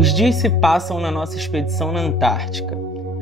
Os dias se passam na nossa expedição na Antártica.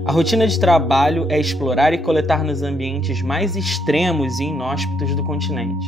A rotina de trabalho é explorar e coletar nos ambientes mais extremos e inóspitos do continente.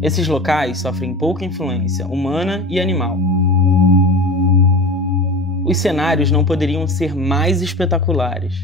Esses locais sofrem pouca influência humana e animal. Os cenários não poderiam ser mais espetaculares.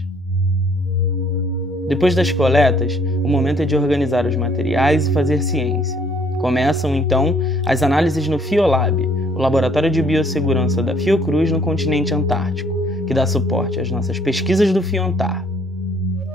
Depois das coletas, o momento é de organizar os materiais e fazer ciência. Começam então as análises no Fiolab, o laboratório de biossegurança da Fiocruz no continente antártico, que dá suporte às nossas pesquisas do Fiontar.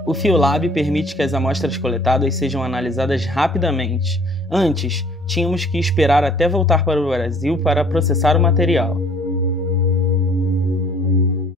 O Fiolab permite que as amostras coletadas sejam analisadas rapidamente. Antes, tínhamos que esperar até voltar para o Brasil para processar o material.